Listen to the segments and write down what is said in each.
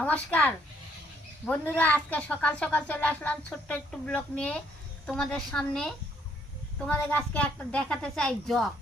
নমস্কার। বন্ধুরা, আজকে সকাল সকাল চলে আসলাম ছোট্ট একটু ব্লক নিয়ে তোমাদের সামনে। তোমাদের আজকে একটা দেখাতে চাই জগ।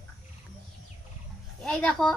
এই দেখো,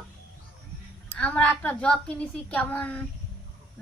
আমরা একটা জগ কিনেছি, কেমন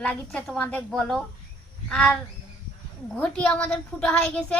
লাগিচ্ছে তোমাদের বলো। আর ঘটি আমাদের ফুটা হয়ে গেছে।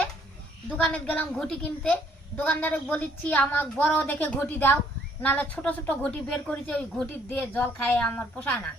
দোকানে গেলাম ঘটি কিনতে। দোকানদারে বলিচ্ছি আমার বড় দেখে ঘটি দাও। নাহলে ছোট ছোট ঘটি বের করেছে, ওই ঘটি দিয়ে জল খায় আমার পোষায় না।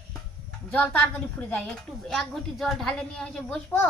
জল তাড়াতাড়ি ফুরে যায়। একটু, এক ঘটি জল ঢালে নিয়ে এসে বসবো,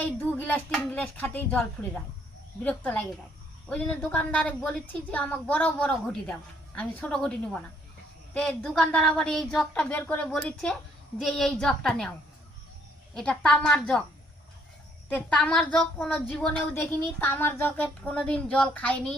এই দু গিলাস, তিন গিলাস খাতেই জল ফুরে যায়, বিরক্ত লাগে যায়। ওই জন্য দোকানদারে বলেছি যে, আমাকে বড় বড় ঘটি দাও, আমি ছোট ঘটি নিব না। তে দোকানদার আবার এই জগটা বের করে বলিচ্ছে যে, এই জগটা নেও। এটা তামার জগ। তে তামার জগ কোনো জীবনেও দেখিনি, তামার জগের কোনো দিন জল খায়নি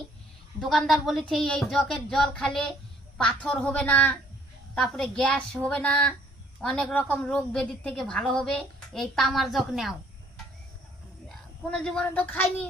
দোকানদার বলেছে, এই জগের জল খালে পাথর হবে না, তারপরে গ্যাস হবে না অনেক রকম রোগ ব্যাধির থেকে ভালো হবে, এই তামার জগ নেও। কোনো জীবনে তো খাইনি,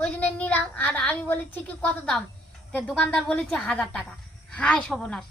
ওই জন্য নিলাম। আর আমি বলেছি কি, কত দাম? তো দোকানদার বলেছে হাজার টাকা। হায় সর্বনাশ,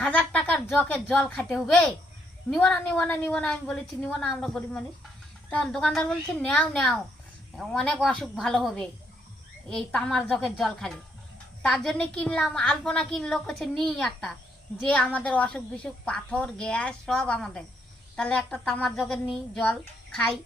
হাজার টাকার জগের জল খেতে হবে? নিব না নিব না নিব না, আমি বলেছি, নিব না, আমরা গরিব মানুষ। তখন দোকানদার বলছে, নেও নেও, অনেক অসুখ ভালো হবে, এই তামার জগের জল খালি তার জন্য কিনলাম, আলপনা কিনলো কাছে নিই একটা। যে আমাদের অসুখ বিসুখ, পাথর, গ্যাস, সব আমাদের। তাহলে একটা তামার জগের নিই, জল খাই।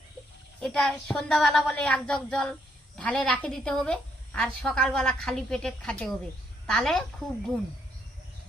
এটা সন্ধ্যাবেলা বলে এক জগ জল ঢালে রাখে দিতে হবে, আর সকালবেলা খালি পেটে খেতে হবে। তাহলে খুব গুণ।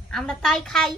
আমরা তাই খাই,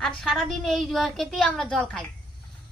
আর সারাদিন এই খেতেই আমরা জল খাই।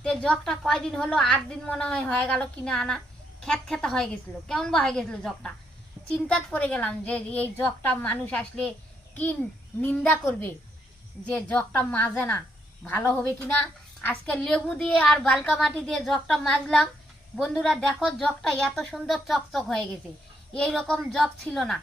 তো জগটা কয়দিন হলো, আট দিন মনে হয়, হয়ে গেল কিনে আনা। খ্যাত খেতা হয়ে গেছিল। কেমন বা হয়ে গেছিল জগটা? চিন্তাত পড়ে গেলাম যে এই জগটা মানুষ আসলে কি নিন্দা করবে? যে জগটা মাজে না ভালো হবে কি না আজকে লেবু দিয়ে আর বালকা মাটি দিয়ে জগটা মাজলাম। বন্ধুরা দেখো জগটা এত সুন্দর চকচক হয়ে গেছে। এই রকম জগ ছিল না।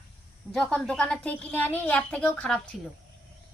যখন দোকানের থেকে কিনে আনি এর থেকেও খারাপ ছিল।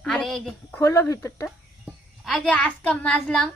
আর এই যে খোলো ভিতরটা। এই যে আজকে মাজলাম।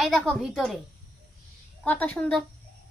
এই দেখো ভিতরে। কত সুন্দর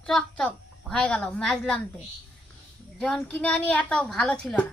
চকচক হয়ে গেল মাজলাম যখন কিনে আনি এত ভালো ছিল না।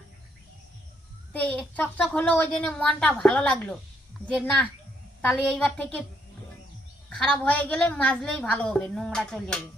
তে চকচক হলো, ওই জন্য মনটা ভালো লাগল যে, না, তাহলে এইবার থেকে খারাপ হয়ে গেলে মাজলেই ভালো হবে, নোংরা চলে যাবে।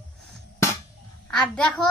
আর দেখো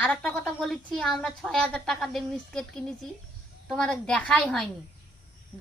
আর একটা কথা বলেছি, আমরা ছয় হাজার টাকা দিয়ে মিসকেট কিনেছি, তোমাদের দেখাই হয়নি।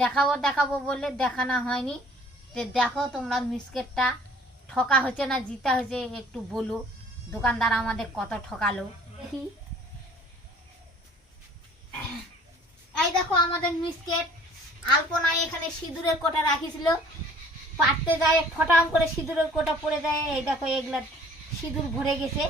দেখাবো দেখাবো বলে দেখানো হয়নি। তো দেখো তোমরা মিসকেটটা ঠকা হচ্ছে না, জিতা হয়েছে, একটু বলো। দোকানদার আমাদের কত ঠকালো কি এই দেখো আমাদের মিসকেট আলপনায় এখানে সিঁদুরের কোটা রাখিছিল। পাটতে যায় ফটাম করে সিঁদুরের কোটা পড়ে যায়। এই দেখো এগুলা সিঁদুর ভরে গেছে।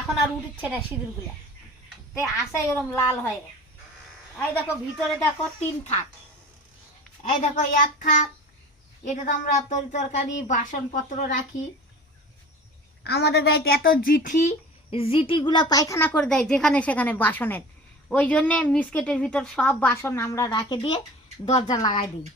এখন আর উঠছে না সিঁদুরগুলা। তে আসাই ওরম লাল হয়। এই দেখো ভিতরে দেখো তিন থাক। এই দেখো এক থাক। এটা তো আমরা তরি তরকারি, বাসনপত্র রাখি। আমাদের বাড়িতে এত জিঠি জিটিগুলো পায়খানা করে দেয় যেখানে সেখানে বাসনের। ওই জন্যে মিসকেটের ভিতর সব বাসন আমরা রাখে দিয়ে দরজা লাগাই দিই।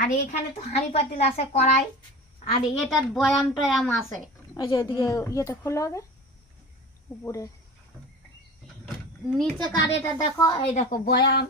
আর এখানে তো হাঁড়ি পাতিল আছে কড়াই আর এটার বয়াম টয়াম আছে। ওই যে ওইদিকে ইয়েটা খোলো আগে উপরে। নিচে কার এটা দেখো এই দেখো বয়াম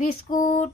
বিস্কুট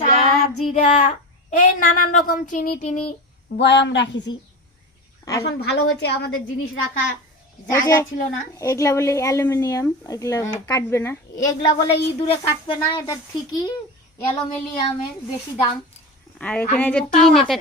চা জিরা জিরা এই নানান রকম চিনি টিনি বয়াম রাখিছি। এখন ভালো হচ্ছে আমাদের জিনিস রাখা জায়গা ছিল না। এগুলা বলে অ্যালুমিনিয়াম এগুলা হ্যাঁ। কাটবে না। এগুলা বলে ইঁদুরে কাটবে না এটা ঠিকই। অ্যালুমিনিয়ামের বেশি দাম। আর এখানে যে টিন এটা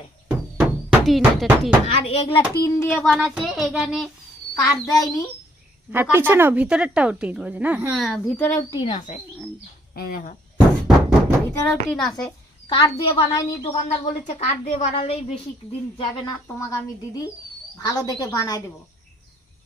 টিন এটা টিন। আর এগুলা টিন দিয়ে বানাচ্ছে এখানে কাঠ দেয়নি। আর পিছনেও ভিতরেরটাও টিন ওই না? হ্যাঁ ভিতরেও টিন আছে। এই দেখো। ভিতরেও টিন আছে। কাঠ দিয়ে বানায়নি দোকানদার বলেছে কাঠ দিয়ে বানালেই বেশি দিন যাবে না। তোমাকে আমি দিদি ভালো দেখে বানাই দেবো।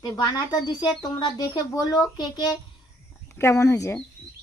তো বানাই দিছে তোমরা দেখে বলো কে কে কেমন হয়েছে?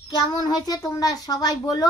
কেমন হয়েছে তোমরা সবাই বলো।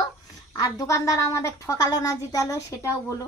আর দোকানদার আমাদের ঠকালো না জিতালো সেটাও বলো।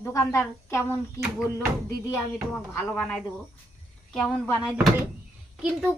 দোকানদার কেমন কি বলল দিদি আমি তোমাকে ভালো বানাই দেবো। কেমন বানাই দিতে কিন্তু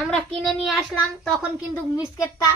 আমরা কিনে নিয়ে আসলাম তখন কিন্তু মিসকেটটা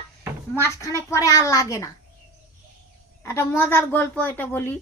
মাসখানেক পরে আর লাগে না। একটা মজার গল্প এটা বলি।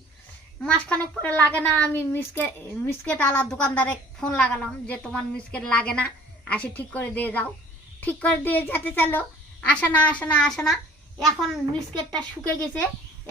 মাসখানেক পরে লাগে না, আমি মিসকেট মিসকেট আলার দোকানদারে ফোন লাগালাম যে তোমার মিসকেট লাগে না, আসে ঠিক করে দিয়ে যাও। ঠিক করে দিয়ে যেতে চাইলো, আসে না আসে না আসে না। এখন মিসকেটটা শুকে গেছে,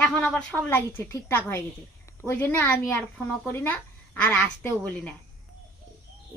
এখন আবার সব লাগিছে, ঠিকঠাক হয়ে গেছে। ওই জন্য আমি আর ফোনও করি না, আর আসতেও বলি না।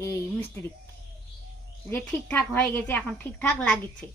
এই মিস্ত্রি, যে ঠিকঠাক হয়ে গেছে, এখন ঠিকঠাক লাগিচ্ছে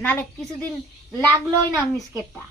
নালে কিছুদিন লাগলোই না মিসকেটটা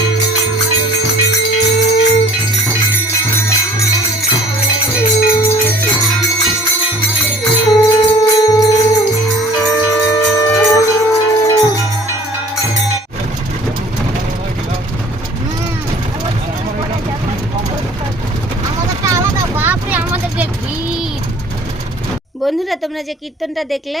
যে কীর্তনটা দেখলে,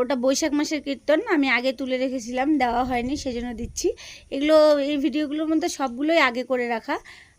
ওটা বৈশাখ মাসের কীর্তন, আমি আগে তুলে রেখেছিলাম, দেওয়া হয়নি, সেজন্য দিচ্ছি। এগুলো, এই ভিডিওগুলোর মধ্যে সবগুলোই আগে করে রাখা।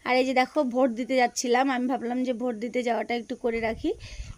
আর এই যে দেখো, ভোট দিতে যাচ্ছিলাম, আমি ভাবলাম যে ভোট দিতে যাওয়াটা একটু করে রাখি,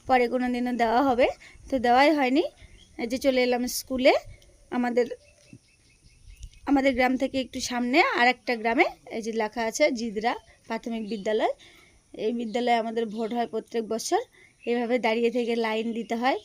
পরে কোনো দিনও দেওয়া হবে। তো দেওয়াই হয়নি, এই যে চলে এলাম স্কুলে, আমাদের আমাদের গ্রাম থেকে একটু সামনে আর একটা গ্রামে, এই যে লেখা আছে, জিদরা প্রাথমিক বিদ্যালয়। এই বিদ্যালয়ে আমাদের ভোট হয় প্রত্যেক বছর। এভাবে দাঁড়িয়ে থেকে লাইন দিতে হয়।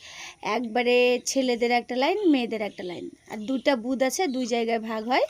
একবারে ছেলেদের একটা লাইন মেয়েদের একটা লাইন। আর দুটা বুথ আছে দুই জায়গায় ভাগ হয়।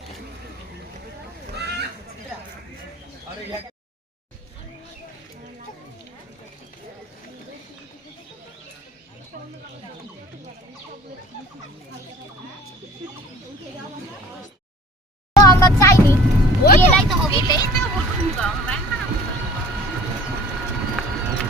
আমরা চাইনি এটাই তো হবে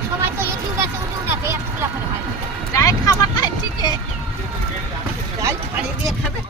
সবাই তো ইউটিউব আছে উঠেও না এত খোলা করে হয় যাই খাবারটা ঠিকই যাই ছাড়িয়ে দিয়ে খাবে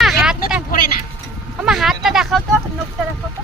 হাতটা ভরে না আমার হাতটা দেখাও তো নখটা দেখাও তো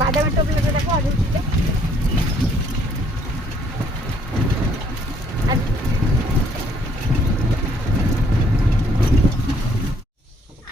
বাদামের টপলাটা দেখো আগে উঠতে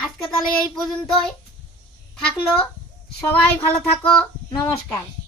আজকে তাহলে এই পর্যন্তই থাকল। সবাই ভালো থাকো। নমস্কার।